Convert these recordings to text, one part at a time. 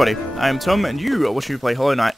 everybody, I am Tom and you are watching me play Hollow Knight.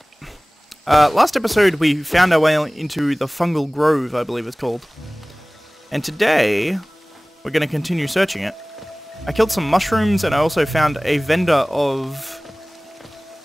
Uh, last episode we found our way into the Fungal Grove, I believe it's called. And today, we're going to continue searching it. I killed some mushrooms and I also found a vendor of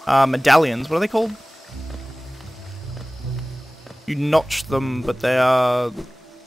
uh, medallions. What are they called? You notch them, but they are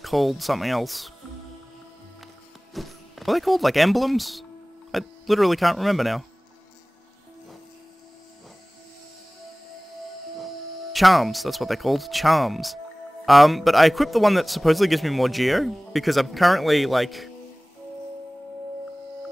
called something else. What are they called? Like emblems? I literally can't remember now. Charms, that's what they're called. Charms. Um, but I equipped the one that supposedly gives me more geo, because I'm currently, like...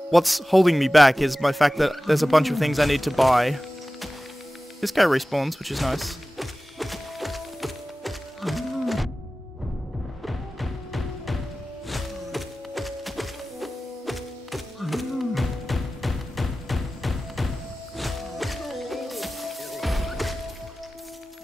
What's holding me back is my fact that there's a bunch of things I need to buy. This guy respawns, which is nice.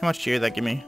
How much geo that give me?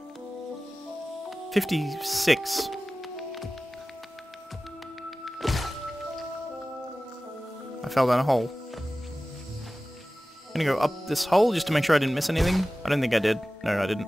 56. I fell down a hole. I'm gonna go up this hole just to make sure I didn't miss anything. I don't think I did. No, I didn't.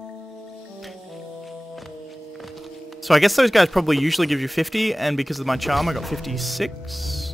So I guess those guys probably usually give you 50, and because of my charm I got 56.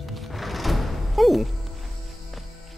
Ooh!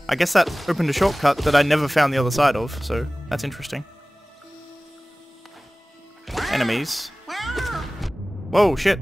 I guess that opened a shortcut that I never found the other side of, so that's interesting. Enemies. Whoa, shit.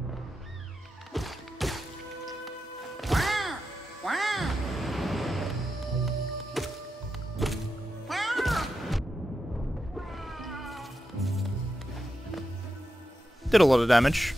Did a lot of damage.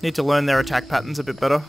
Need to learn their attack patterns a bit better.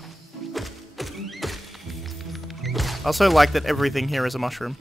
I also like that everything here is a mushroom.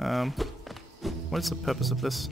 Um, what is the purpose of this?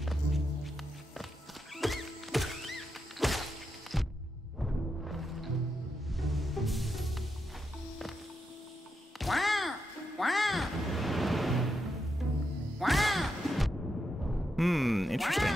Hmm, interesting.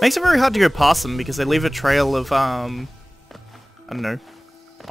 Makes it very hard to go past them because they leave a trail of, um, I don't know,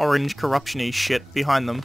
orange corruption-y shit behind them.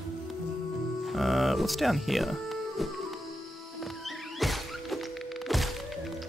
Uh, what's down here?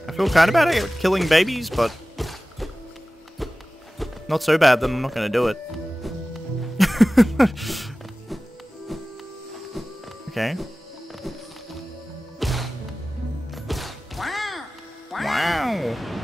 I feel kind of bad at killing babies, but not so bad that I'm not to do it. okay. Wow.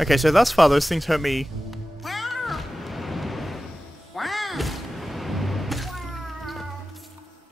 Okay, so thus far those things hurt me.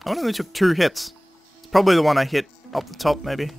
One only took two hits. It's probably the one I hit up the top, maybe.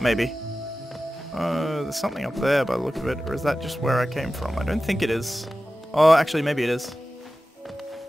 Maybe. Uh, there's something up there by the look of it, or is that just where I came from? I don't think it is. Oh, actually, maybe it is.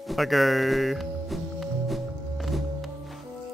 If I go...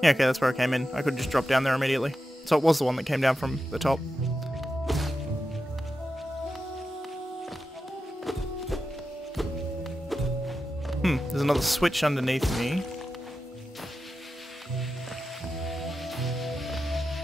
Yeah, okay, that's where I came in. I could just drop down there immediately. So it was the one that came down from the top. Hmm, there's another switch underneath me.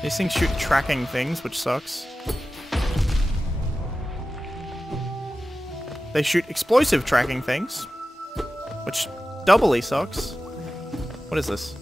These things shoot tracking things, which sucks. They shoot explosive tracking things, which doubly sucks. What is this?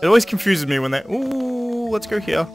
it always confuses me when they... Ooh, let's go here.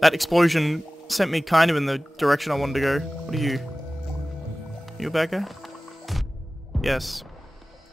That explosion sent me kind of in the direction I wanted to go. What are you? You a bad guy? Yes.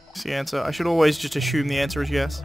That's the answer. I should always just assume the answer is yes.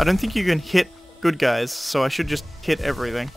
I don't think you can hit good guys, so I should just hit everything.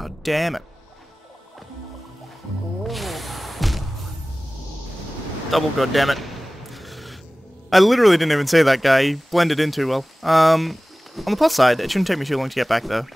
Oh, damn it. Double god damn it. I literally didn't even say that guy. He blended in too well. Um, on the plus side, it shouldn't take me too long to get back there.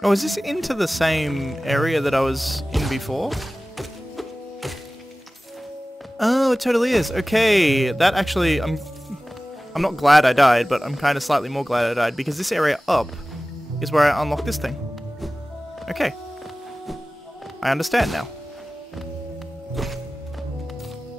Oh, is this into the same area that I was in before? Oh, it totally is. Okay, that actually, I'm, I'm not glad I died, but I'm kind of slightly more glad I died because this area up is where I unlock this thing. Okay. I understand now.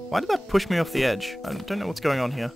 Why did that push me off the edge? I don't know what's going on here.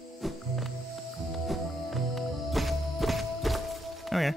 Okay.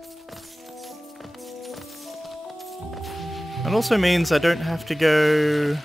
It also means I don't have to go...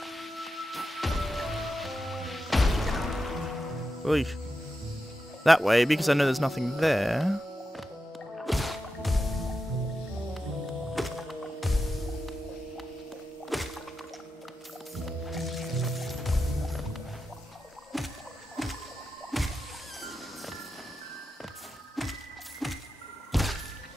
That way, because I know there's nothing there.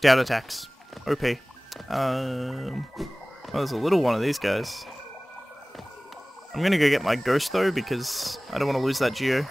Doubt attacks. OP. Um, well, there's a little one of these guys. I'm gonna go get my ghost though because I don't want to lose that geo.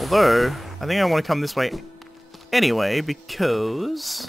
Although, I think I want to come this way anyway because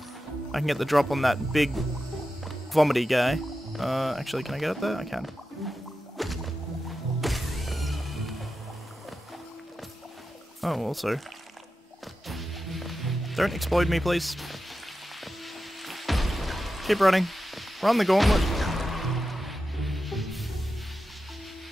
I can get the drop on that big vomity guy. Uh, actually, can I get up there? I can. Oh, also. Don't explode me, please. Keep running. Run the gauntlet.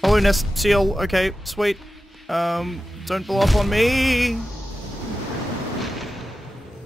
Hallownest seal. Okay, sweet. Um, don't blow up on me.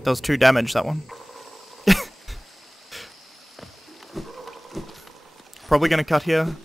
Does two damage, that one. Probably gonna cut here.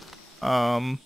Um,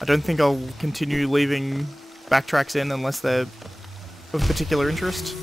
I don't think I'll continue leaving backtracks in unless they're of particular interest.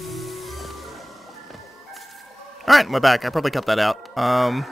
Alright, we're back. I probably cut that out. Um,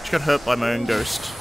just got hurt by my own ghost.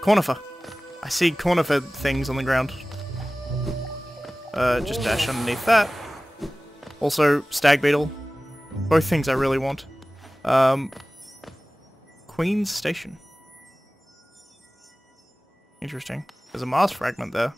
Cornifer. I see cornifer things on the ground. Uh, just dash underneath that. Also, stag beetle. Both things I really want. Um, Queen's Station. Interesting. There's a mask fragment there.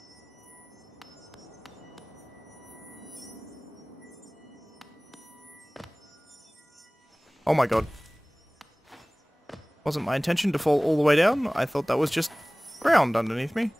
Oh my god. Wasn't my intention to fall all the way down. I thought that was just ground underneath me.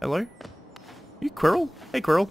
Hello? You Quirrell? Hey Quirrell.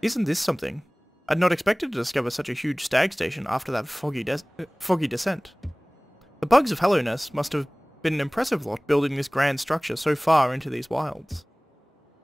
Isn't this something? I'd not expected to discover such a huge stag station after that foggy, uh, foggy descent. The bugs of Hallownest must have been an impressive lot building this grand structure so far into these wilds.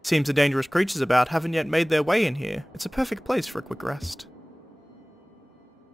Seems the dangerous creatures about haven't yet made their way in here. It's a perfect place for a quick rest.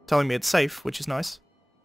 Telling me it's safe, which is nice.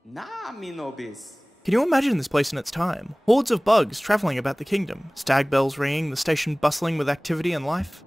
Nah, me nobis. Can you imagine this place in its time? Hordes of bugs travelling about the kingdom, stag bells ringing, the station bustling with activity and life.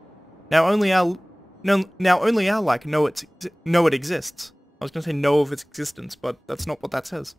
Now only our no, now only our like know it's know it exists. I was going to say know of its existence, but that's not what that says.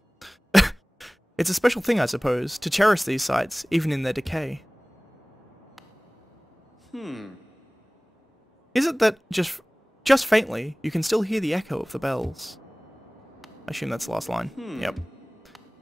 it's a special thing, I suppose, to cherish these sites, even in their decay. Hmm. Is it that just just faintly you can still hear the echo of the bells? I assume that's the last line. Hmm. Yep.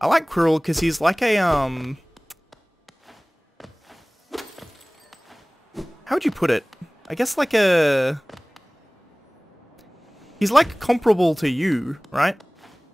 I like Quirrell because he's like a, um... How would you put it? I guess like a... He's like comparable to you, right?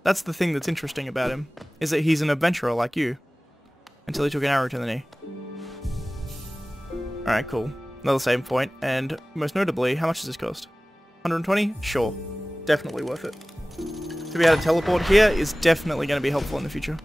That's the thing that's interesting about him, is that he's an adventurer like you. Until he took an arrow to the knee. Alright, cool. Another save point, and most notably, how much does this cost? 120? Sure. Definitely worth it to be able to teleport here is definitely going to be helpful in the future.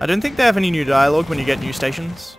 I don't think they have any new dialogue when you get new stations.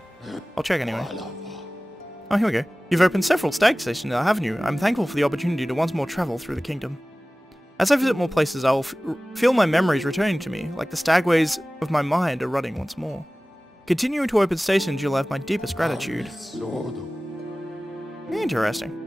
I'll check anyway. Oh, here we go. You've opened several stag stations now, haven't you? I'm thankful for the opportunity to once more travel through the kingdom. As I visit more places, I will feel my memories returning to me, like the stagways of my mind are running once more. Continuing to open stations, you'll have my deepest gratitude. Interesting.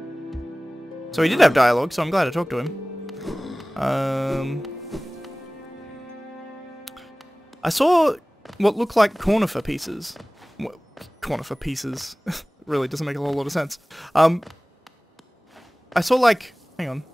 So he did have dialogue, so I'm glad I talked to him. Um, I saw what looked like cornifer pieces. Well, cornifer pieces. really doesn't make a whole lot of sense. Um, I saw like, hang on.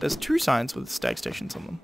There's two signs with stag stations on them.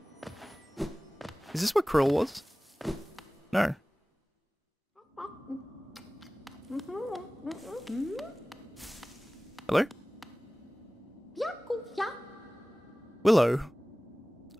Is this where Quirrell was? No. Hello? Willoh.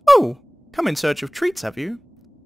Oh! Come in search of treats, have you?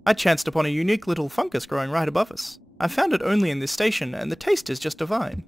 I chanced upon a unique little fungus growing right above us. I found it only in this station, and the taste is just divine.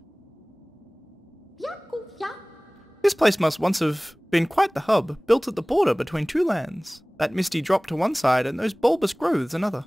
This place must once have been quite the hub, built at the border between two lands. That misty drop to one side and those bulbous growths another.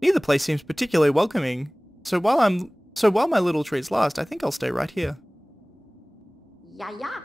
Neither place seems particularly welcoming, so while I'm so while my little treats last, I think I'll stay right here. Yeah, yeah.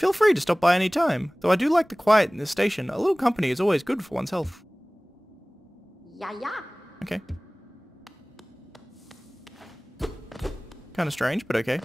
Feel free to stop by any time, though I do like the quiet in this station. A little company is always good for one's health. Yeah, yeah. Okay. Kind of strange, but okay.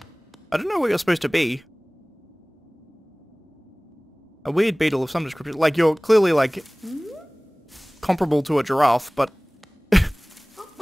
I don't know what you're supposed to be. A weird beetle of some description. Like, you're clearly, like, comparable to a giraffe, but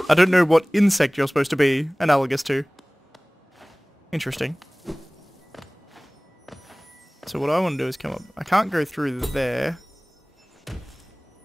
I don't know what insect you're supposed to be analogous to. Interesting. So what I want to do is come up. I can't go through there.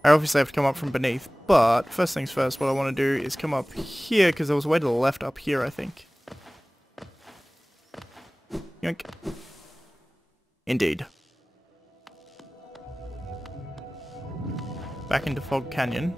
I obviously have to come up from beneath, but first things first, what I want to do is come up here, because there was a way to the left up here, I think. Yoink. Indeed. Back into Fog Canyon.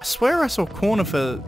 I swear I saw Cornifer...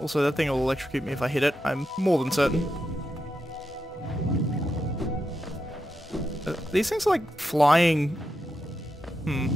Also, that thing will electrocute me if I hit it. I'm more than certain. These things are like flying... Hmm.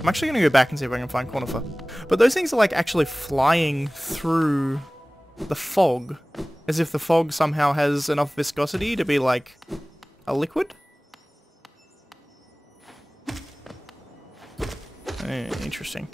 I'm actually going to go back and see if I can find Cornifer. But those things are like actually flying through the fog. As if the fog somehow has enough viscosity to be like a liquid? Eh, interesting.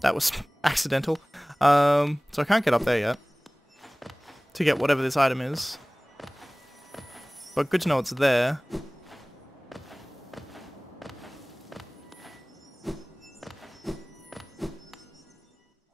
That was accidental. Um, so I can't get up there yet. To get whatever this item is. But good to know it's there.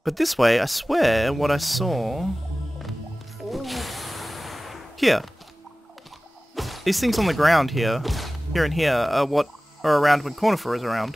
But this way, I swear, what I saw... Here. These things on the ground here, here and here, are what are around when Cornifer is around.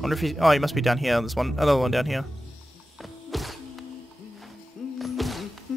Wonder if he... Oh, he must be down here. There's one, another one down here.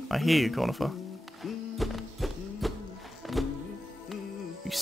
I hear you, Cornifer.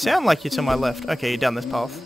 Sound like you're to my left. Okay, you're down this path.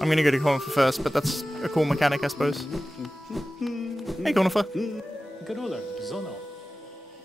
I'm gonna go to Cornifer first, but that's a cool mechanic, I suppose. Hey, Cornifer.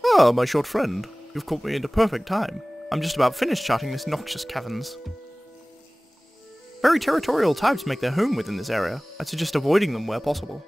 Ah, my short friend. You've caught me into perfect time. I'm just about finished charting this noxious caverns. Very territorial types make their home within this area. I'd suggest avoiding them where possible.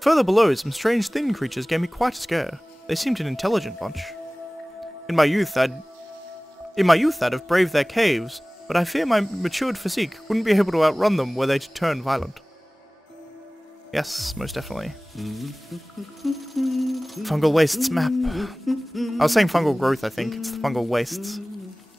Further below, some strange thin creatures gave me quite a scare. They seemed an intelligent bunch. In my youth, I'd... In my youth, I'd have braved their caves, but I fear my matured physique wouldn't be able to outrun them were they to turn violent. Yes, most definitely. fungal wastes map. I was saying fungal growth, I think. It's the fungal wastes.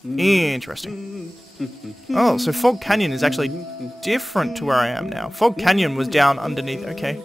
Interesting. Oh, so Fog Canyon is actually different to where I am now. Fog Canyon was down underneath. Okay.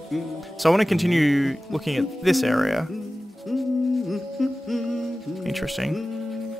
So I want to continue looking at this area. Interesting.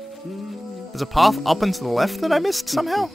There's a path up and to the left that I missed somehow?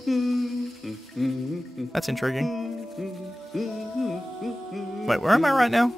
That's intriguing. Wait, where am I right now?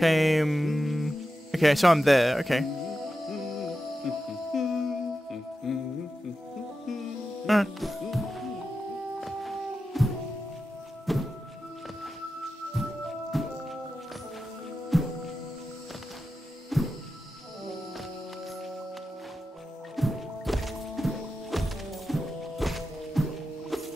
Um, okay, so I'm there, okay.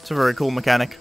It's a very cool mechanic.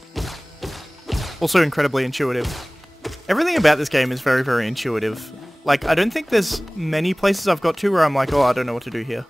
Also incredibly intuitive. Everything about this game is very, very intuitive. Like, I don't think there's many places I've got to where I'm like, oh, I don't know what to do here.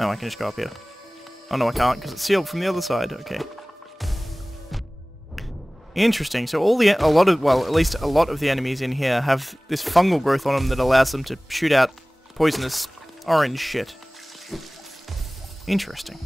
Oh, I can just go up here. Oh no, I can't, because it's sealed from the other side. Okay. Interesting. So all the a lot of well, at least a lot of the enemies in here have this fungal growth on them that allows them to shoot out poisonous orange shit. Interesting.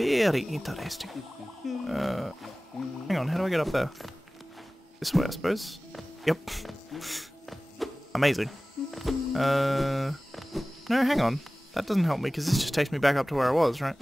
Very interesting. Uh, hang on, how do I get up there? This way, I suppose. Yep. Amazing. Uh, no, hang on. That doesn't help me because this just takes me back up to where I was, right?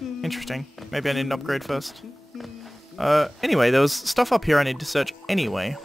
Interesting. Maybe I need an upgrade first. Uh, anyway, there was stuff up here I need to search anyway.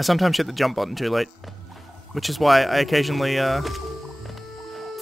I sometimes hit the jump button too late, which is why I occasionally uh,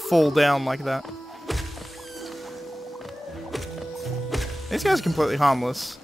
fall down like that. This guy's are completely harmless.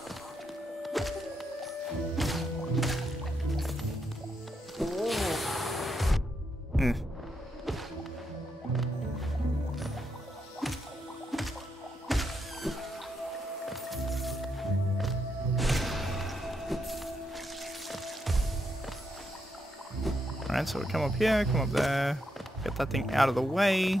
Here, come up there, get that thing out of the way.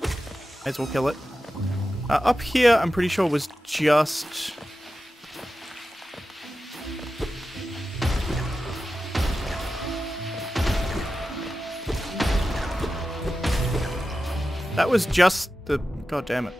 Might as well kill it. Uh, up here, I'm pretty sure was just... That was just the... God damn it.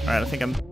Alright, I think I'm...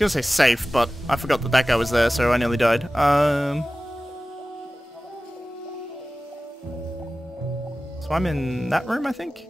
gonna say safe, but I forgot that that guy was there, so I nearly died. Um... So I'm in that room, I think?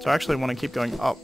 So I actually want to keep going up.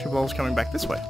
Two balls coming back this way.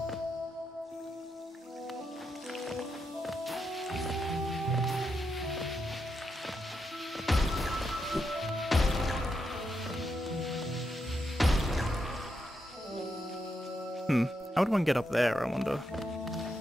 Would one get up there, I wonder?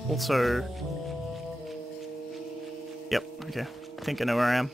Also... Yep, okay. I think I know where I am.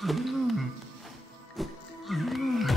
Hmm. Hmm. Hmm.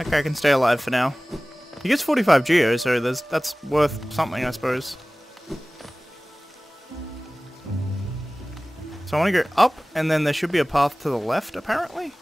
Okay, I can stay alive for now. He gets 45 geo, so there's that's worth something, I suppose. So I want to go up, and then there should be a path to the left, apparently?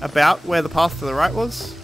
About where the path to the right was?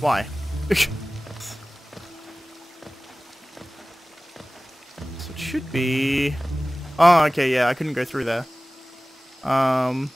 Why? so it should be... Oh, okay, yeah, I couldn't go through there. Um,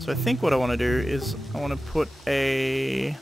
so I think what I want to do is I want to put a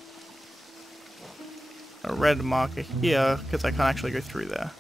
a red marker here because I can't actually go through there.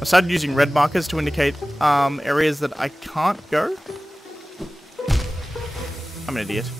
I started using red markers to indicate um, areas that I can't go. I'm an idiot.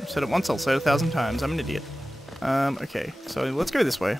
I've said it once, I'll say it a thousand times. I'm an idiot. Um, okay, so let's go this way.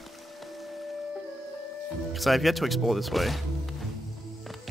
Because I have yet to explore this way.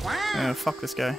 Oh, fuck this guy.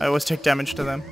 I always take damage to them.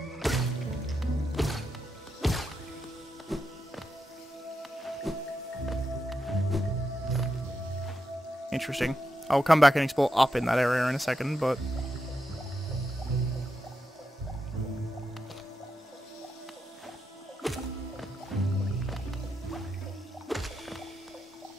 Interesting. I'll come back and explore up in that area in a second, but...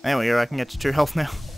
There we go, I can get to 2 health now.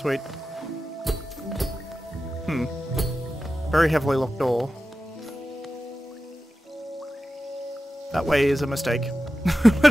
Sweet. Hmm. Very heavily locked door. That way is a mistake.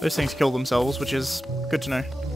Those things kill themselves, which is good to know.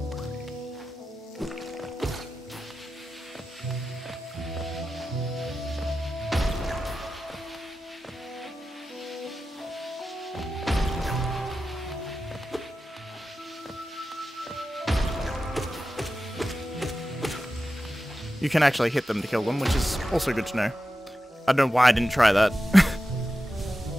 Can actually hit them to kill them, which is also good to know. I don't know why I didn't try that.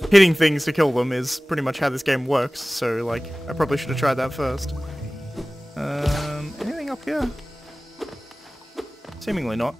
Hitting things to kill them is pretty much how this game works, so like, I probably should have tried that first. Um, anything up here? Seemingly not.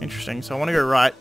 Interesting, so I want to go right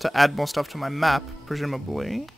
to add more stuff to my map, presumably.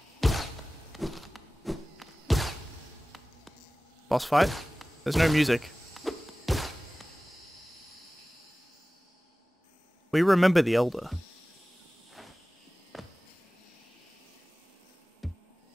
Boss fight? There's no music. We remember the Elder.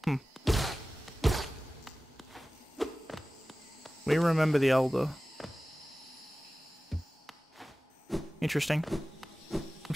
Hmm. We remember the Elder. Interesting.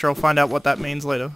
Sure I'll find out what that means later.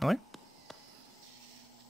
Hello?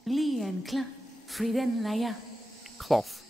Lien Kla, Friden Laya. Cloth.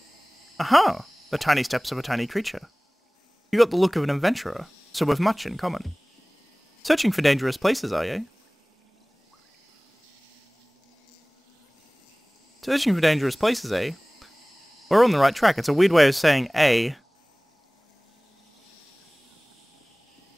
Aha! The tiny steps of a tiny creature. You got the look of an adventurer, so we've much in common. Searching for dangerous places, are you? Searching for dangerous places, eh? We're on the right track. It's a weird way of saying A.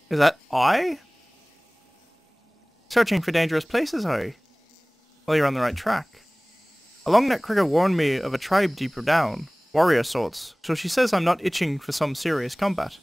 Is that I? Searching for dangerous places, are you? Well, you're on the right track. A long-necked cricket warned me of a tribe deeper down. Warrior sorts. So she says I'm not itching for some serious combat.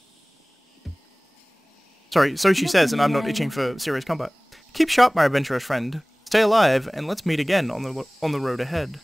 Sorry, so she says, and I'm not itching for serious combat. Keep sharp, my adventurous friend. Stay alive, and let's meet again on the on the road ahead.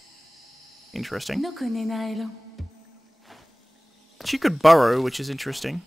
Interesting. She could burrow, which is interesting.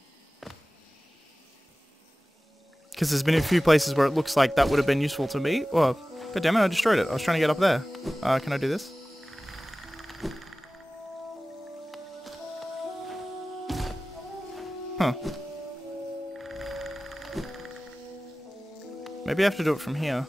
Because there's been a few places where it looks like that would have been useful to me. Oh, god damn it, I destroyed it. I was trying to get up there. Uh, can I do this? Huh. Maybe I have to do it from here.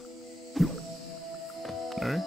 No?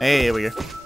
Hey, here we go.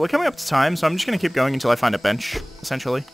We're coming up to time, so I'm just going to keep going until I find a bench, essentially.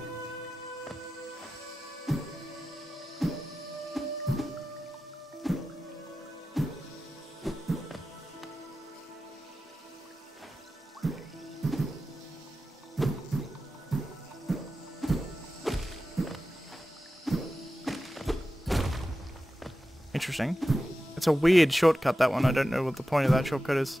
Weird shortcut, that one. I don't know what the point of that shortcut is.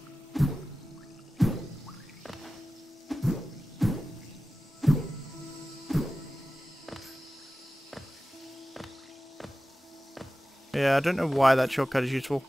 Yeah, I don't know why that shortcut is useful.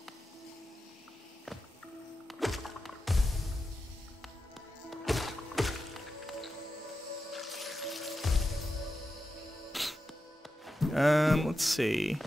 Um, let's see.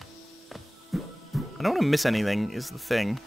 I don't want to miss anything, is the thing.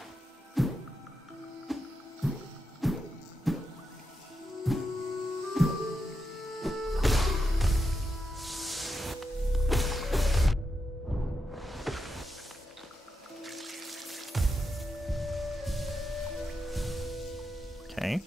Okay.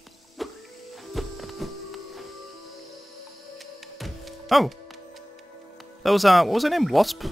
Oh! That was, uh, what was her name? Wasp?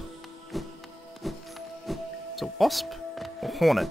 Hornet?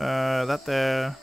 Uh, that there.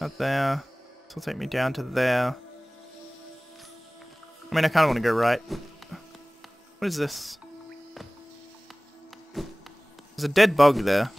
That there. This will take me down to there. I mean, I kind of want to go right. What is this? There's a dead bug there.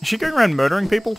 Is she going around murdering people?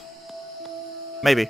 Maybe.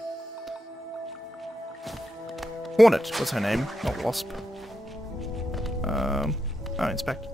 Hornet was her name, not Wasp. Um, oh, inspect.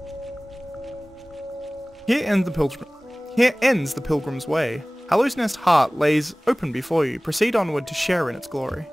Here ends the pilgrim. Here ends the pilgrim's way. Hallownest's Heart lays open before you. Proceed onward to share in its glory.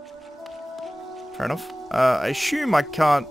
Fair enough. Uh, I assume I can't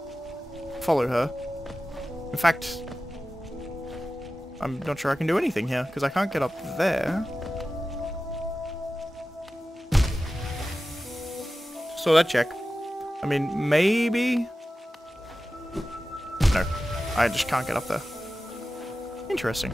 follow her. In fact, I'm not sure I can do anything here, because I can't get up there. So that check. I mean, maybe... No. I just can't get up there. Interesting.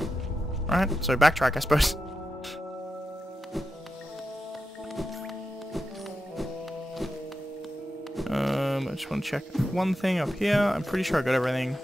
Alright, so backtrack, I suppose. Um, I just want to check one thing up here. I'm pretty sure I got everything.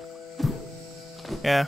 Yeah.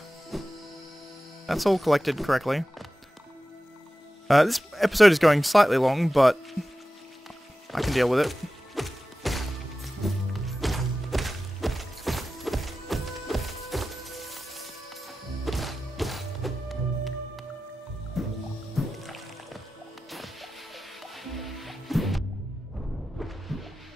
That's all collected correctly. Uh, this episode is going slightly long, but I can deal with it.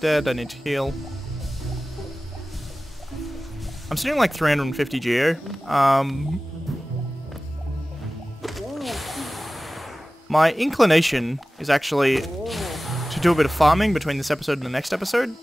Dead. I need to heal. I'm sitting like 350 geo. Um, my inclination is actually to do a bit of farming between this episode and the next episode.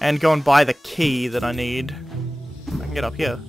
And go and buy the key that I need. I can get up here.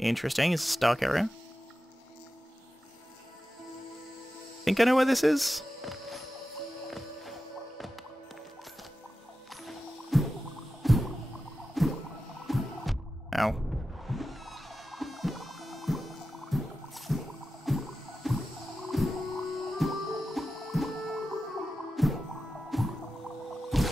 Interesting. It's a Stark area. Think I know where this is?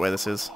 Where this is.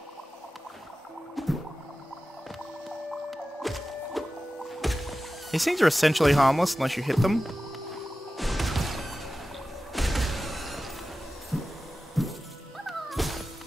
These things are essentially harmless unless you hit them.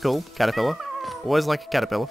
Cool, caterpillar. Always like a caterpillar.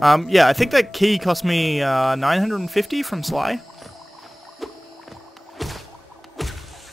Um, yeah, I think that key cost me uh, 950 from Sly.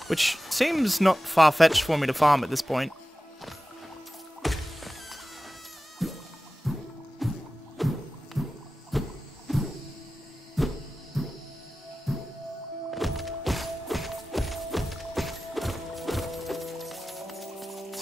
Which seems not far-fetched for me to farm at this point.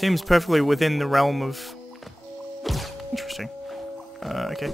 Seems perfectly within the realm of... Interesting. Uh, okay.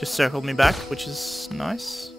Just circled me back, which is nice.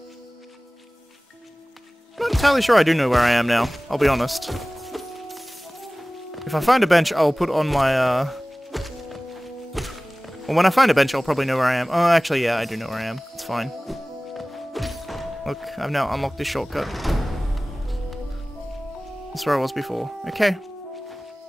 I'm not entirely sure I do know where I am now, I'll be honest. If I find a bench, I'll put on my, uh... Well, when I find a bench, I'll probably know where I am. Oh, actually, yeah, I do know where I am. It's fine. Look, I've now unlocked this shortcut. That's where I was before. Okay.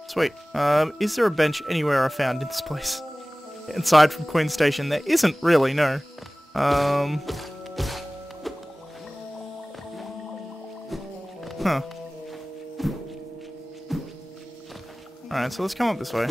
Sweet. Um, is there a bench anywhere I found in this place? Inside from Queen Station? There isn't really, no. Um... Huh. Alright, so let's come up this way.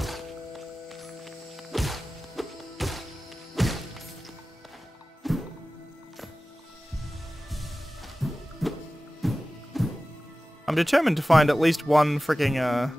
I'm determined to find at least one freaking, uh...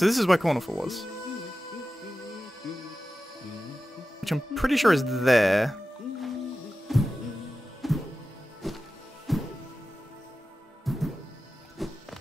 So this is where Cornifer was. Which I'm pretty sure is there.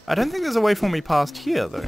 I don't think there's a way for me past here, though.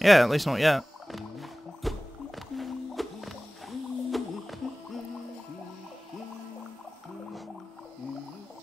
Yeah, at least not yet.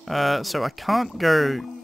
Uh, so I can't go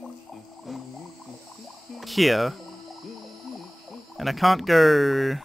here. And I can't go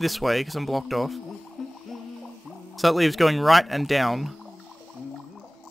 this way because I'm blocked off. So that leaves going right and down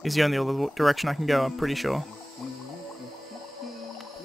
is the only other direction I can go, I'm pretty sure.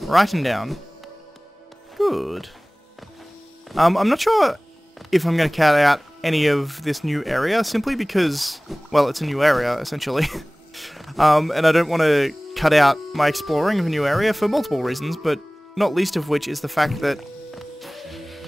Right and down. Good. Um, I'm not sure if I'm going to cut out any of this new area, simply because, well, it's a new area, essentially. um, and I don't want to cut out my exploring of a new area for multiple reasons, but not least of which is the fact that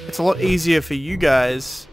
it's a lot easier for you guys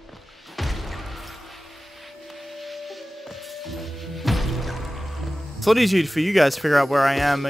It's a lot easier for you guys to figure out where I am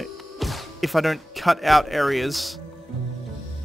if I don't cut out areas.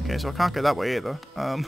Okay, so I can't go that way either. Um...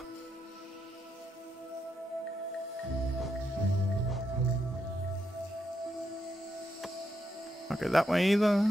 Go that way either.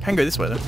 Can go this way though.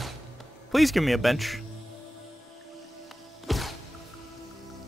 Please give me a bench.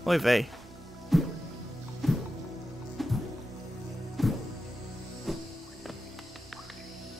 Oy vey.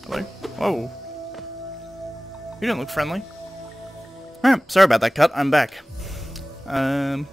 Hello? Whoa. You don't look friendly. Alright, sorry about that cut. I'm back. Um...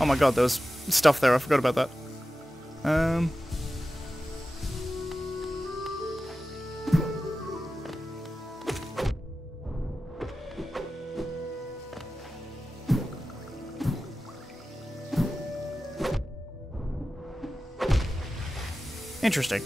Oh my god, there was stuff there. I forgot about that. Um... Interesting.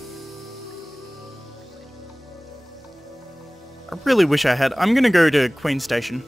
I really wish I had... I'm gonna go to Queen Station.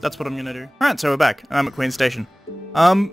That's what I'm gonna do. Alright, so we're back. I'm at Queen Station. Um...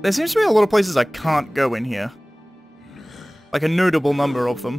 There seems to be a lot of places I can't go in here. Like a notable number of them.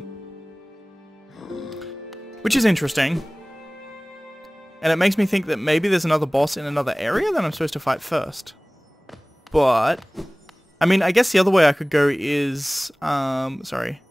Which is interesting. And it makes me think that maybe there's another boss in another area that I'm supposed to fight first. But... I mean, I guess the other way I could go is... Um, sorry.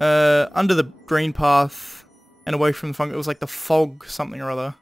Uh, under the green path and away from the fog. It was like the fog something or other.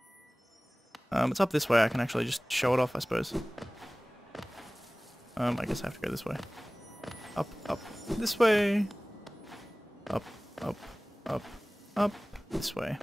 Um, it's up this way. I can actually just show it off, I suppose. Um, I guess I have to go this way. Up, up, this way. Up, up, up, up, this way.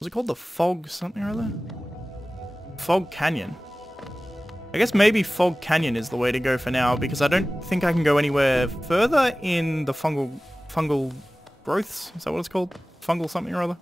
Was it called the fog something or other? Fog Canyon. I guess maybe Fog Canyon is the way to go for now because I don't think I can go anywhere further in the fungal fungal growths. Is that what it's called? Fungal something or other?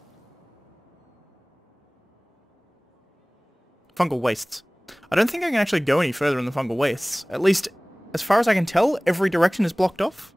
Fungal wastes. I don't think I can actually go any further in the fungal wastes. At least, as far as I can tell, every direction is blocked off.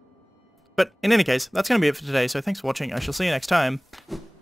But in any case, that's going to be it for today, so thanks for watching. I shall see you next time.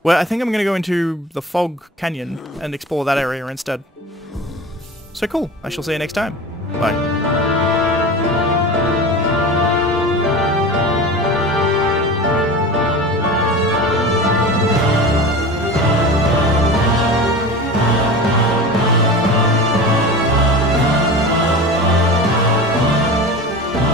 Where I think I'm going to go into the Fog Canyon and explore that area instead. So cool. I shall see you next time. Bye.